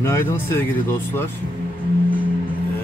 Günaydın sevgili dostlar. Ee,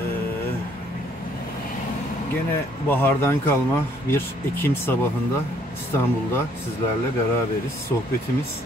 gene bahardan kalma bir Ekim sabahında İstanbul'da sizlerle beraberiz. Sohbetimiz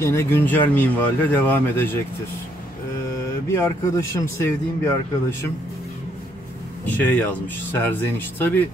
gene güncel minvalde devam edecektir. Ee, bir arkadaşım, sevdiğim bir arkadaşım şey yazmış, serzeniş. Tabi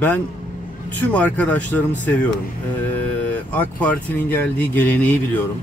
ben tüm arkadaşlarımı seviyorum. Ee, AK Parti'nin geldiği geleneği biliyorum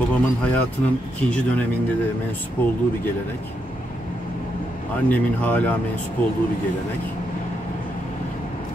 babamın hayatının ikinci döneminde de mensup olduğu bir gelenek. Annemin hala mensup olduğu bir gelenek.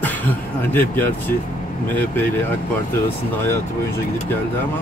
Annem gerçi MHP ile AK Parti arasında hayatı boyunca gidip geldi ama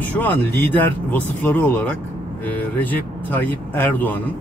şu an lider vasıfları olarak e, Recep Tayyip Erdoğan'ın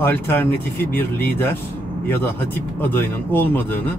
alternatifi bir lider ya da hatip adayının olmadığını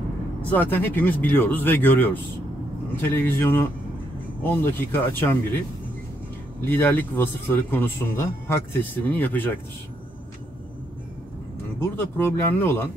zaten hepimiz biliyoruz ve görüyoruz. Televizyonu 10 dakika açan biri liderlik vasıfları konusunda hak teslimini yapacaktır. Burada problemli olan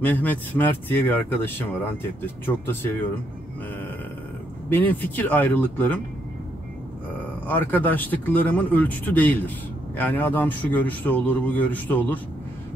Mehmet Mert diye bir arkadaşım var Antep'te. Çok da seviyorum. Ee, benim fikir ayrılıklarım e, arkadaşlıklarımın ölçütü değildir. Yani adam şu görüşte olur, bu görüşte olur.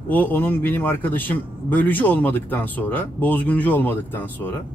O onun benim arkadaşım bölücü olmadıktan sonra, bozguncu olmadıktan sonra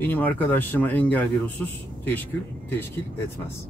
benim arkadaşlığıma engel husus teşkil, teşkil etmez.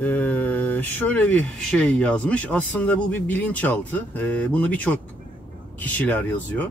Ee, şöyle bir şey yazmış. Aslında bu bir bilinçaltı. Ee, bunu birçok kişiler yazıyor.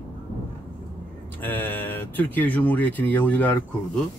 Ee, Türkiye Cumhuriyeti'ni Yahudiler kurdu.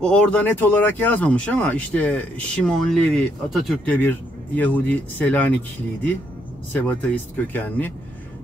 O orada net olarak yazmamış ama işte Şimon Levi Atatürk'te bir Yahudi Selanikliydi. Sebatayist kökenli.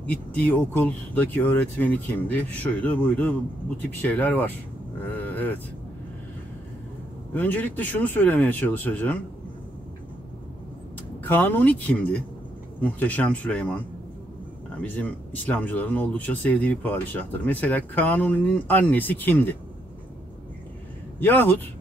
Gittiği okuldaki öğretmeni kimdi? Şuydu, buydu. Bu tip şeyler var. Evet. Öncelikle şunu söylemeye çalışacağım. Kanuni kimdi? Muhteşem Süleyman. Yani bizim İslamcıların oldukça sevdiği bir padişahtır. Mesela Kanuni'nin annesi kimdi? Yahut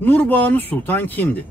Nurbanu Sultan kimdi?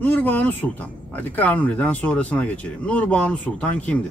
Nurbanu Sultan. Hadi Kanuni'den sonrasına geçelim. Nurbanu Sultan kimdi?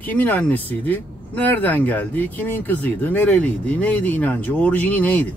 Kimin annesiydi? Nereden geldi? Kimin kızıydı? Nereliydi? Neydi inancı? Orijini neydi?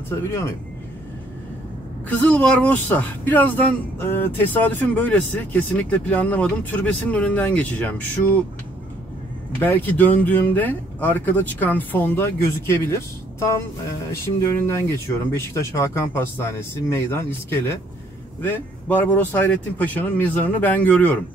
Anlatabiliyor muyum? Kızıl Barbossa. Birazdan e, tesadüfün böylesi. Kesinlikle planlamadım. Türbesinin önünden geçeceğim. Şu belki döndüğümde arkada çıkan fonda gözükebilir. Tam e, şimdi önünden geçiyorum. Beşiktaş Hakan Pastanesi, Meydan, İskele ve Barbaros Hayrettin Paşa'nın mezarını ben görüyorum.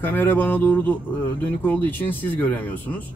Kamera bana doğru e, dönük olduğu için siz göremiyorsunuz.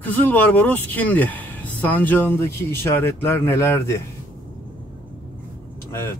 Kızıl Barbaros kimdi? Sancağındaki işaretler nelerdi? Evet.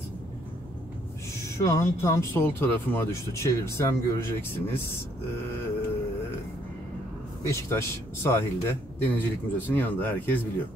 Şu an tam sol tarafıma düştü. Çevirsem göreceksiniz. Ee, Beşiktaş sahilde Denizcilik Müzesi'nin yanında herkes biliyor.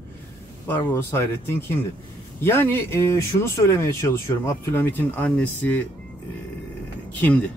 Barbaros Hayrettin kimdi? Yani e, şunu söylemeye çalışıyorum. Abdülhamit'in annesi e, kimdi?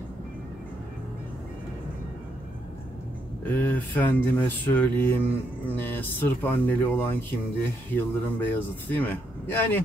Efendime söyleyeyim e, Sırp anneli olan kimdi? Yıldırım Beyazıt değil mi? Yani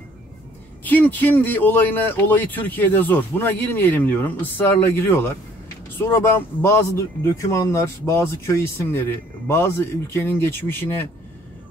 kim kimdi olayına olayı Türkiye'de zor. Buna girmeyelim diyorum. Israrla giriyorlar. Sonra ben bazı dokümanlar, bazı köy isimleri, bazı ülkenin geçmişine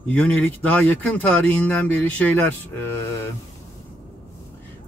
yönelik daha yakın tarihinden beri şeyler e,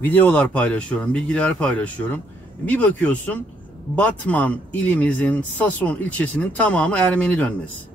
videolar paylaşıyorum, bilgiler paylaşıyorum. Bir bakıyorsun Batman ilimizin Sason ilçesinin tamamı Ermeni dönmesi.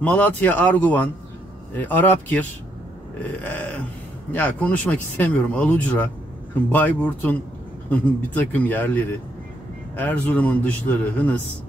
Malatya, Arguvan, e, Arapkir, e, e, ya konuşmak istemiyorum. Alucra, Bayburt'un bir takım yerleri, Erzurum'un dışları, Hınıs.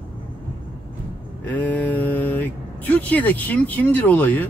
E, Türkiye'de kim kimdir olayı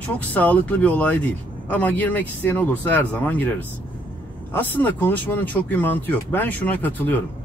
çok sağlıklı bir olay değil. Ama girmek isteyen olursa her zaman gireriz. Aslında konuşmanın çok bir mantığı yok. Ben şuna katılıyorum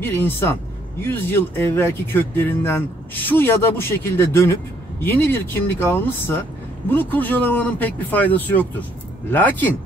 bir insan 100 yıl evvelki köklerinden şu ya da bu şekilde dönüp yeni bir kimlik almışsa bunu kurcalamanın pek bir faydası yoktur. Lakin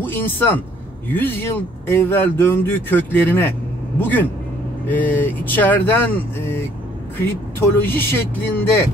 bu insan 100 yıl evvel döndüğü köklerine bugün e, içeriden e, kriptoloji şeklinde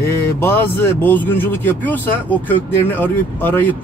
e, bazı bozgunculuk yapıyorsa o köklerini arayıp arayıp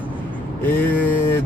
e,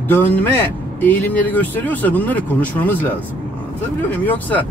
dönme eğilimleri gösteriyorsa bunları konuşmamız lazım. Anlatabiliyor muyum? Yoksa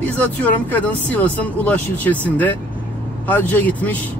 biz atıyorum kadın Sivas'ın Ulaş ilçesinde hacca gitmiş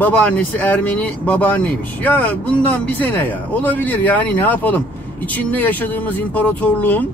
babaannesi Ermeni babaanneymiş. Ya bundan bize ne ya? Olabilir yani ne yapalım? İçinde yaşadığımız imparatorluğun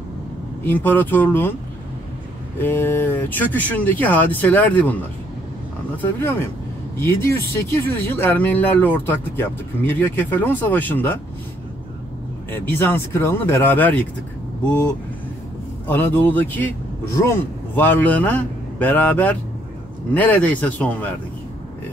imparatorluğun e, çöküşündeki hadiselerdi bunlar. Anlatabiliyor muyum? 700-800 yıl Ermenilerle ortaklık yaptık. Mirya Kefalon Savaşı'nda e, Bizans kralını beraber yıktık. Bu Anadolu'daki Rum varlığına beraber neredeyse son verdik. E,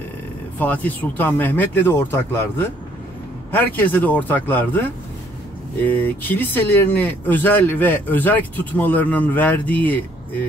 Fatih Sultan Mehmet'le de ortaklardı. Herkese de ortaklardı. E, kiliselerini özel ve özerk tutmalarının verdiği e,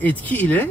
etki ile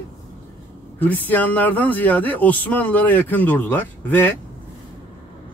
Hristiyanlardan ziyade Osmanlılara yakın durdular ve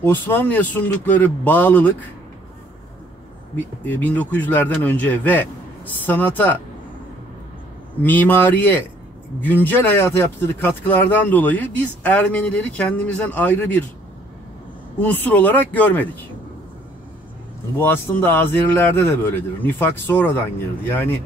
Osmanlı'ya sundukları bağlılık 1900'lerden önce ve sanata, mimariye, güncel hayata yaptığı katkılardan dolayı biz Ermenileri kendimizden ayrı bir unsur olarak görmedik. Bu aslında Azerilerde de böyledir. Nifak sonradan girdi. Yani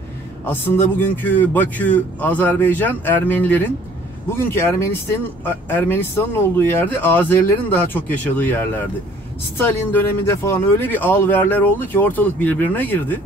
aslında bugünkü Bakü, Azerbaycan Ermenilerin bugünkü Ermenistan'ın Ermenistan'ın olduğu yerde Azerilerin daha çok yaşadığı yerlerdi. Stalin döneminde falan öyle bir al verler oldu ki ortalık birbirine girdi.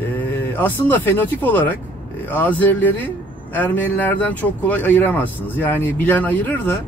Ee, aslında fenotip olarak e, Azerileri Ermenilerden çok kolay ayıramazsınız. Yani bilen ayırır da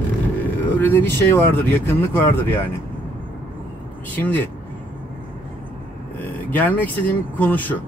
e, öyle de bir şey vardır, yakınlık vardır yani. Şimdi e, gelmek istediğim konu şu.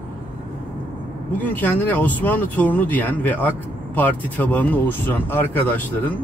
Bugün kendine Osmanlı torunu diyen ve AK Parti tabanını oluşturan arkadaşların e,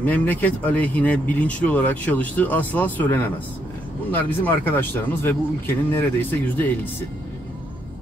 memleket aleyhine bilinçli olarak çalıştığı asla söylenemez. Bunlar bizim arkadaşlarımız ve bu ülkenin neredeyse yüzde ellisi.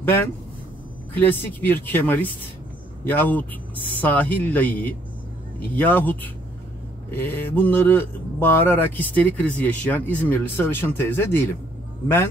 Ben klasik bir kemalist yahut sahil layığı yahut e, bunları bağırarak histeri krizi yaşayan İzmirli sarışın teyze değilim. Ben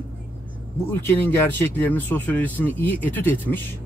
bu ülkenin gerçeklerini, sosyolojisini iyi etüt etmiş,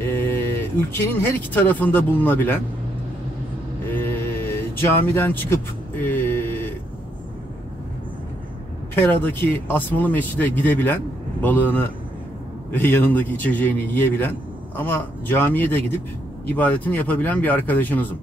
e, ülkenin her iki tarafında bulunabilen, e, camiden çıkıp e, Pera'daki Asmalı Mescid'e gidebilen, balığını ve yanındaki içeceğini yiyebilen ama camiye de gidip ibadetini yapabilen bir arkadaşınızım.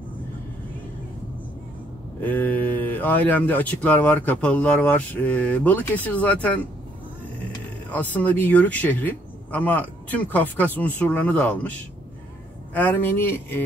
E, ailemde açıklar var, kapalılar var. E, Balıkesir zaten e, aslında bir yörük şehri ama tüm Kafkas unsurlarını da almış. Ermeni e,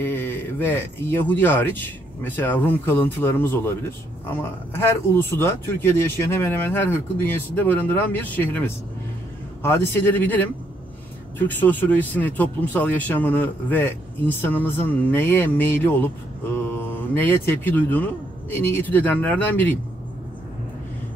ve Yahudi hariç mesela Rum kalıntılarımız olabilir. Ama her ulusu da Türkiye'de yaşayan hemen hemen her hırkı bünyesinde barındıran bir şehrimiz. Hadiseleri bilirim. Türk sosyolojisini, toplumsal yaşamını ve insanımızın neye meyli olup e, neye tepki duyduğunu en iyi etüt edenlerden biriyim.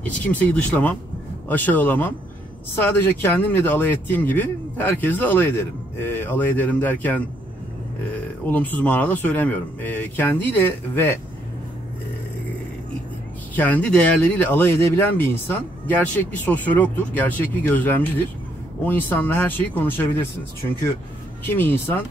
Hiç kimseyi dışlamam, aşağılamam. Sadece kendimle de alay ettiğim gibi herkesle alay ederim. E, alay ederim derken e, olumsuz manada söylemiyorum. E, kendiyle ve e, kendi değerleriyle alay edebilen bir insan gerçek bir sosyologdur, gerçek bir gözlemcidir. O insanla her şeyi konuşabilirsiniz. Çünkü kimi insan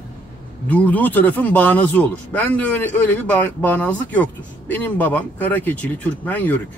durduğu tarafın bağnazı olur. Ben de öyle, öyle bir ba bağnazlık yoktur. Benim babam Karakeçili Türkmen Yörük.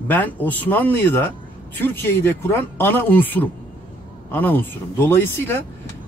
Ben Osmanlı'yı da Türkiye'yi de kuran ana unsurum. Ana unsurum. Dolayısıyla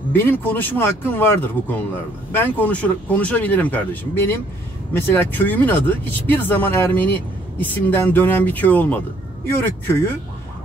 benim konuşma hakkım vardır bu konularda. Ben konuşur, konuşabilirim kardeşim. Benim mesela köyümün adı hiçbir zaman Ermeni isimden dönen bir köy olmadı. Yörük köyü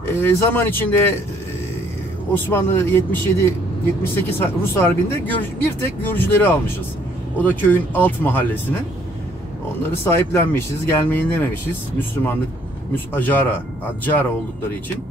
e, zaman içinde e, Osmanlı 77 78 Rus Harbi'nde bir tek Gürcüleri almışız. O da köyün alt mahallesine. Onları sahiplenmişiz, gelmeyin dememişiz. Müslümanlık, Müs Acara, Acara oldukları için.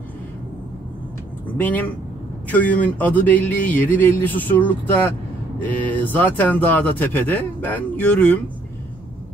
Benim köyümün adı belli, yeri belli Susurluk'ta. E, zaten dağda tepede. Ben yürüyüm.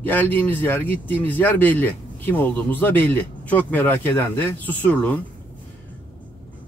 Geldiğimiz yer, gittiğimiz yer belli. Kim olduğumuz da belli. Çok merak eden de Susurluğun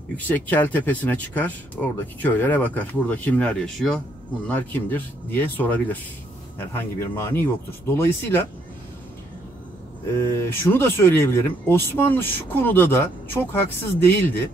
Yüksek Kel Tepesi'ne çıkar. Oradaki köylere bakar. Burada kimler yaşıyor? Bunlar kimdir diye sorabilir. Herhangi bir mani yoktur. Dolayısıyla e, şunu da söyleyebilirim. Osmanlı şu konuda da çok haksız değildi.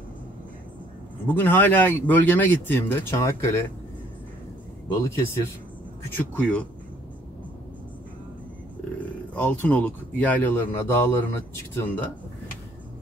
Bugün hala bölgeme gittiğimde Çanakkale, Balıkesir, Küçükkuyu, e, Altınoluk yaylalarına, dağlarına çıktığında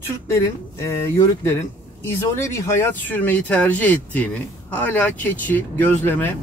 Türklerin, e, Yörüklerin izole bir hayat sürmeyi tercih ettiğini, hala keçi, gözleme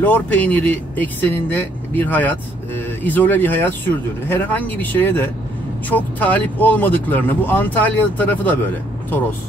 lor peyniri ekseninde bir hayat, e, izole bir hayat sürdüğünü, herhangi bir şeye de çok talip olmadıklarını, bu Antalya tarafı da böyle, Toros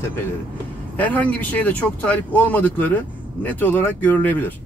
tepeleri. Herhangi bir şeye de çok talip olmadıkları net olarak görülebilir.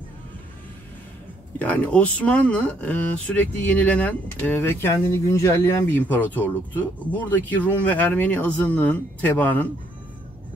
Yani Osmanlı e, sürekli yenilenen e, ve kendini güncelleyen bir imparatorluktu. Buradaki Rum ve Ermeni azınlığın, tebaanın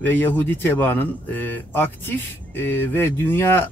ve Yahudi tebaanın e, aktif ve dünya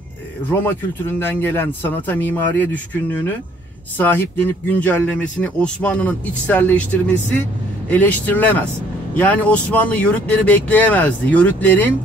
Roma kültüründen gelen sanata mimariye düşkünlüğünü sahiplenip güncellemesini Osmanlı'nın içselleştirmesi eleştirilemez. Yani Osmanlı yörükleri bekleyemezdi. Yörüklerin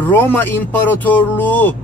Roma İmparatorluğu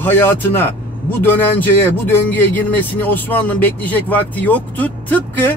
hayatına bu dönenceye, bu döngüye girmesini Osmanlı'nın bekleyecek vakti yoktu. Tıpkı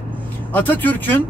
Atatürk'ün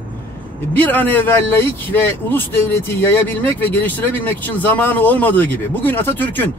bir an evvel laik ve ulus devleti yayabilmek ve geliştirebilmek için zamanı olmadığı gibi. Bugün Atatürk'ün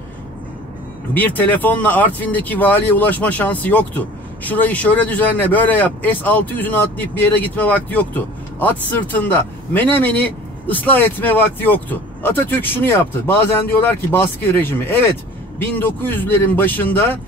bir telefonla Artvin'deki valiye ulaşma şansı yoktu. Şurayı şöyle düzenle, böyle yap. S-600'ünü atlayıp bir yere gitme vakti yoktu. At sırtında Menemen'i ıslah etme vakti yoktu. Atatürk şunu yaptı. Bazen diyorlar ki baskı rejimi. Evet 1900'lerin başında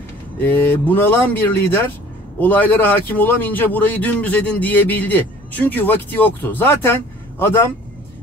e, bunalan bir lider olaylara hakim olamayınca burayı dümdüz edin diyebildi. Çünkü vakti yoktu. Zaten adam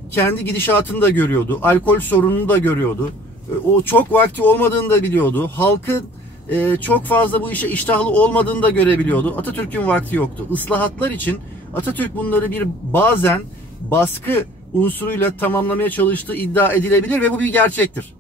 kendi gidişatını da görüyordu. Alkol sorununu da görüyordu. E, o çok vakti olmadığını da biliyordu. Halkın e, çok fazla bu işe iştahlı olmadığını da görebiliyordu. Atatürk'ün vakti yoktu. Islahatlar için Atatürk bunları bir bazen baskı unsuruyla tamamlamaya çalıştığı iddia edilebilir ve bu bir gerçektir.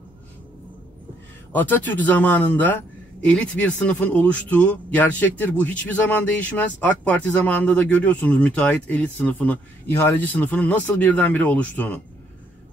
Atatürk zamanında elit bir sınıfın oluştuğu gerçektir. Bu hiçbir zaman değişmez. AK Parti zamanında da görüyorsunuz müteahhit elit sınıfını, ihaleci sınıfının nasıl birdenbire oluştuğunu.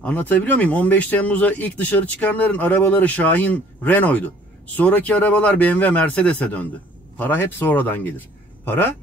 Anlatabiliyor muyum? 15 Temmuz'a ilk dışarı çıkanların arabaları Şahin Renault'du. Sonraki arabalar BMW Mercedes'e döndü. Para hep sonradan gelir. Para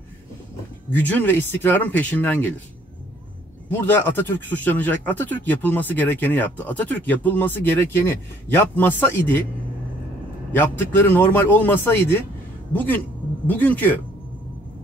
gücün ve istikrarın peşinden gelir. Burada Atatürk suçlanacak. Atatürk yapılması gerekeni yaptı. Atatürk yapılması gerekeni yapmasa idi yaptıkları normal olmasaydı bugün bugünkü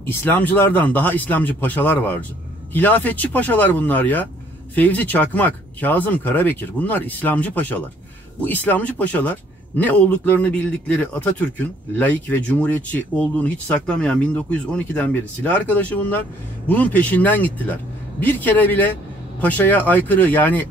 İslamcılardan daha İslamcı paşalar vardı. Hilafetçi paşalar bunlar ya. Fevzi Çakmak, Kazım Karabekir bunlar İslamcı paşalar. Bu İslamcı paşalar ne olduklarını bildikleri Atatürk'ün laik ve cumhuriyetçi olduğunu hiç saklamayan 1912'den beri silah arkadaşı bunlar. Bunun peşinden gittiler. Bir kere bile paşaya aykırı yani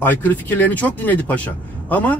aykırı fikirlerini çok dinledi paşa. Ama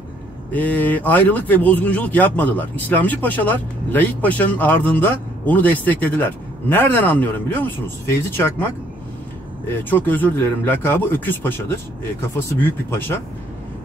e, ayrılık ve bozgunculuk yapmadılar. İslamcı paşalar laik paşanın ardında onu desteklediler. Nereden anlıyorum biliyor musunuz? Fevzi Çakmak e, çok özür dilerim lakabı Öküz Paşa'dır. E, kafası büyük bir paşa.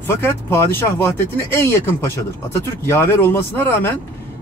Fakat Padişah Vahdettin'e en yakın paşadır. Atatürk yaver olmasına rağmen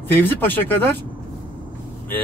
Fevzi Paşa kadar e,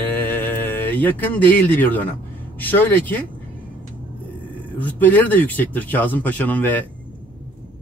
yakın değildi bir dönem. Şöyle ki e, rütbeleri de yüksektir Kazım Paşa'nın ve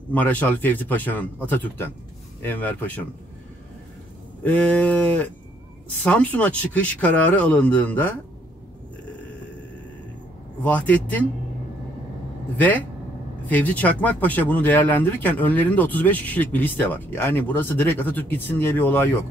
Maraşal Fevzi Paşa'nın Atatürk'ten. Enver Paşa'nın. Ee, Samsun'a çıkış kararı alındığında e, Vahdettin ve Fevzi Çakmak Paşa bunu değerlendirirken önlerinde 35 kişilik bir liste var. Yani burası direkt Atatürk gitsin diye bir olay yok.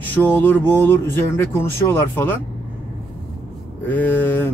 Şu olur bu olur üzerinde konuşuyorlar falan. Ee,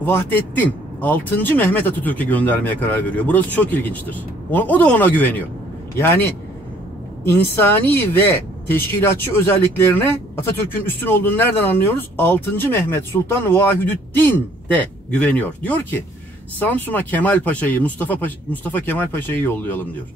Vahdettin 6. Mehmet Atatürk'e göndermeye karar veriyor. Burası çok ilginçtir. O, o da ona güveniyor. Yani insani ve teşkilatçı özelliklerine Atatürk'ün üstün olduğunu nereden anlıyoruz? 6. Mehmet Sultan Vahidüddin de güveniyor. Diyor ki Samsun'a Kemal Paşa'yı, Mustafa Paşa, Mustafa Kemal Paşa'yı yollayalım diyor.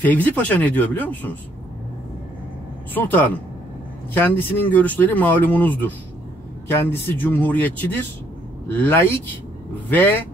Fevzi Paşa ne diyor biliyor musunuz? Sultanım, kendisinin görüşleri malumunuzdur. Kendisi cumhuriyetçidir, laik ve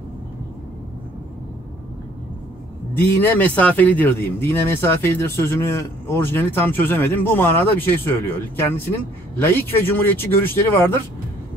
dine mesafelidir diyeyim. Dine mesafelidir sözünü orijinali tam çözemedim. Bu manada bir şey söylüyor. Kendisinin laik ve cumhuriyetçi görüşleri vardır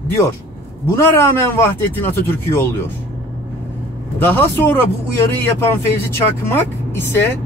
diyor. Buna rağmen Vahdettin Atatürk'ü yolluyor. Daha sonra bu uyarıyı yapan Fevzi Çakmak ise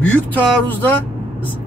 büyük taarruzda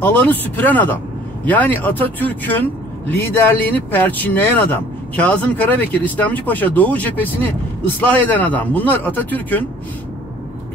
alanı süpüren adam. Yani Atatürk'ün liderliğini perçinleyen adam. Kazım Karabekir, İslamcı Paşa Doğu cephesini ıslah eden adam. Bunlar Atatürk'ün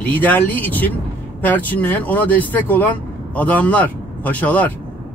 liderliği için perçinleyen, ona destek olan adamlar, paşalar.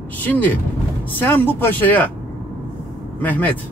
Şimdi sen bu paşaya Mehmet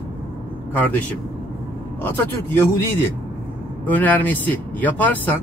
kardeşim Atatürk Yahudiydi önermesi yaparsan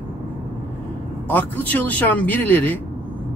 aklı çalışan birileri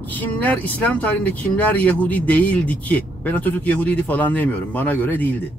kimler İslam tarihinde kimler Yahudi değildi ki? Ben Atatürk Yahudiydi falan demiyorum. Bana göre değildi.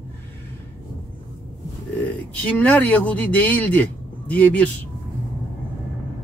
Ee, kimler Yahudi değildi diye bir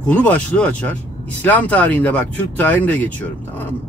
konu başlığı açar. İslam tarihinde bak Türk tarihinde geçiyorum tamam mı?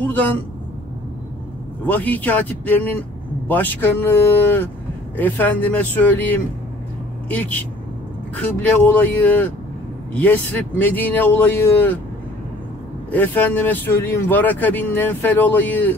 Buradan vahiy katiplerinin başkanı efendime söyleyeyim ilk kıble olayı Yesrib Medine olayı efendime söyleyeyim Varaka bin Nenfel olayı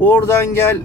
oradan gel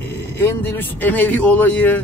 e, Endülüs Emevi olayı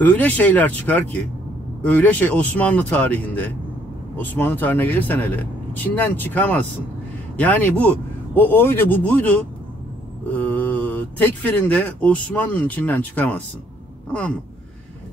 öyle şeyler çıkar ki öyle şey Osmanlı tarihinde Osmanlı tarihine gelirsen hele içinden çıkamazsın. Yani bu o oydu bu buydu ee, tekfirinde Osmanlı'nın içinden çıkamazsın. Tamam mı?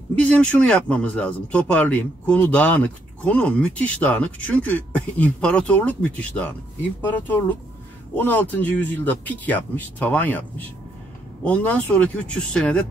Bizim şunu yapmamız lazım. Toparlayayım. Konu dağınık. Konu müthiş dağınık. Çünkü imparatorluk müthiş dağınık. İmparatorluk 16. yüzyılda pik yapmış, tavan yapmış. Ondan sonraki 300 senede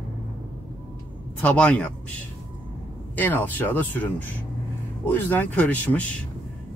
taban yapmış. En aşağıda sürünmüş. O yüzden karışmış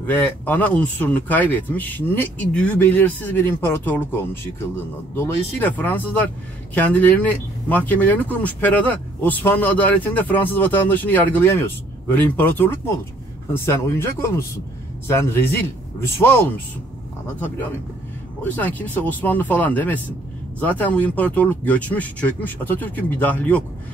ve ana unsurunu kaybetmiş ne idüğü belirsiz bir imparatorluk olmuş yıkıldığında. Dolayısıyla Fransızlar kendilerini mahkemelerini kurmuş Pera'da Osmanlı adaletinde Fransız vatandaşını yargılayamıyorsun. Böyle imparatorluk mu olur? Sen oyuncak olmuşsun. Sen rezil, rüsva olmuşsun. Anlatabiliyor muyum? O yüzden kimse Osmanlı falan demesin. Zaten bu imparatorluk göçmüş, çökmüş. Atatürk'ün bir dahli yok.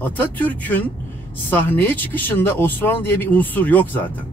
Atatürk'ün sahneye çıkışında Osmanlı diye bir unsur yok zaten.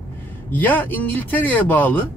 Ya İngiltere'ye bağlı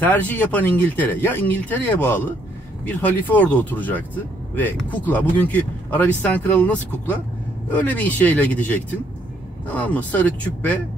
tercih yapan İngiltere ya İngiltere'ye bağlı bir halife orada oturacaktı ve kukla bugünkü Arabistan kralı nasıl kukla? Öyle bir şeyle gidecektin tamam mı? Sarık cübbe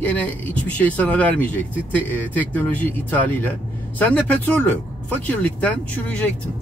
gene hiçbir şey sana vermeyecekti Te- e, teknoloji ithaliyle. Sen de petrol yok fakirlikten çürüyecektin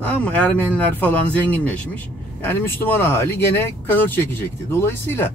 tamam mı? Ermeniler falan zenginleşmiş yani Müslüman ahali gene kahır çekecekti dolayısıyla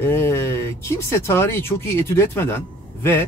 e, kimse tarihi çok iyi etüt etmeden ve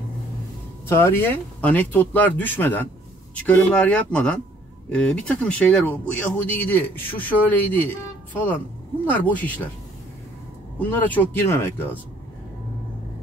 tarihe anekdotlar düşmeden, çıkarımlar yapmadan e, bir takım şeyler bu Yahudiydi, şu şöyleydi falan bunlar boş işler. Bunlara çok girmemek lazım.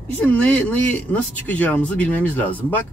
Bizim neyi, neyi nasıl çıkacağımızı bilmemiz lazım. Bak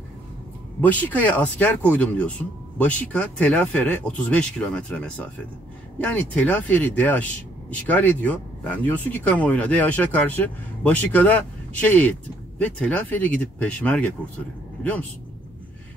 Başika'ya asker koydum diyorsun. Başika Telafer'e 35 kilometre mesafede. Yani Telaferi DH işgal ediyor. Ben diyorsun ki kamuoyuna DH'a karşı Başika'da şey eğittim ve telaferi gidip peşmerge kurtarıyor. Biliyor musun?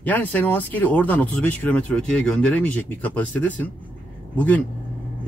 Yani sen o askeri oradan 35 kilometre öteye gönderemeyecek bir kapasitedesin. Bugün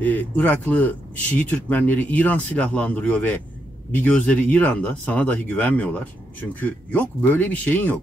e, Iraklı Şii Türkmenleri İran silahlandırıyor ve bir gözleri İran'da sana dahi güvenmiyorlar. Çünkü yok böyle bir şeyin yok.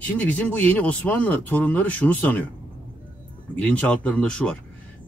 Şimdi bizim bu yeni Osmanlı torunları şunu sanıyor. Bilinçaltlarında şu var.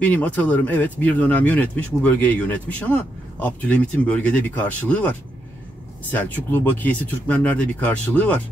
Benim atalarım evet bir dönem yönetmiş, bu bölgeyi yönetmiş ama Abdülhamit'in bölgede bir karşılığı var. Selçuklu bakiyesi Türkmenlerde bir karşılığı var.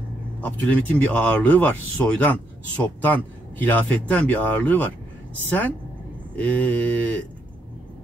Abdülhamit'in bir ağırlığı var. Soydan, soptan, hilafetten bir ağırlığı var. Sen ee,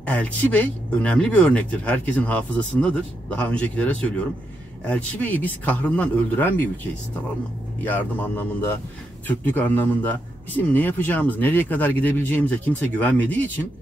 Elçi Bey önemli bir örnektir. Herkesin hafızasındadır. Daha öncekilere söylüyorum. Elçi Bey'i biz kahrından öldüren bir ülkeyiz tamam mı? Yardım anlamında, Türklük anlamında. Bizim ne yapacağımız, nereye kadar gidebileceğimize kimse güvenmediği için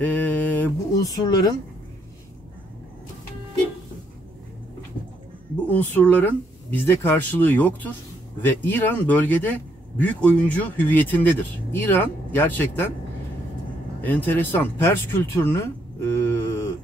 ee, bu unsurların bu unsurların bizde karşılığı yoktur ve İran bölgede büyük oyuncu hüviyetindedir. İran gerçekten enteresan Pers kültürünü e,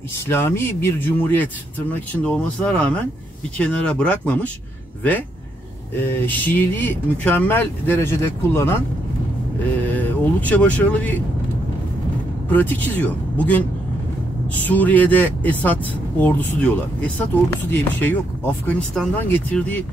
İslami bir cumhuriyet tırnak içinde olmasına rağmen bir kenara bırakmamış ve e, Şiiliği mükemmel derecede kullanan e, oldukça başarılı bir pratik çiziyor. Bugün Suriye'de Esad ordusu diyorlar. Esad ordusu diye bir şey yok. Afganistan'dan getirdiği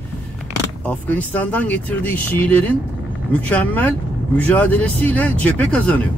Afganistan'dan getirdiği Şiilerin mükemmel mücadelesiyle cephe kazanıyor.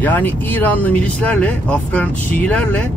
Yani İranlı milislerle, Afgan Şiilerle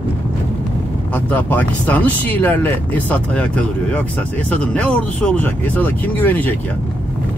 hatta Pakistanlı Şiilerle Esad ayakta duruyor. Yoksa Esad'ın ne ordusu olacak? Esad'a kim güvenecek ya?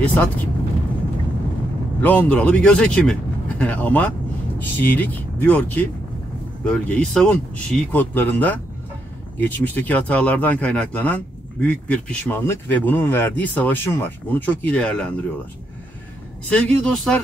Esad kim? Londralı bir göz hekimi. Ama Şiilik diyor ki bölgeyi savun. Şii kodlarında geçmişteki hatalardan kaynaklanan büyük bir pişmanlık ve bunun verdiği savaşım var. Bunu çok iyi değerlendiriyorlar. Sevgili dostlar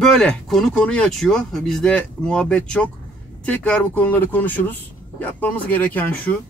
böyle konu konuyu açıyor. Bizde muhabbet çok. Tekrar bu konuları konuşuruz. Yapmamız gereken şu.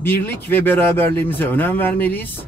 Birlik ve beraberliğimize önem vermeliyiz.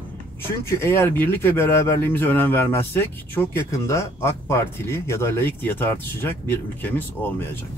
Çünkü eğer birlik ve beraberliğimize önem vermezsek çok yakında AK Partili ya da laik diye tartışacak bir ülkemiz olmayacak.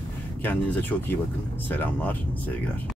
Kendinize çok iyi bakın. Selamlar, sevgiler.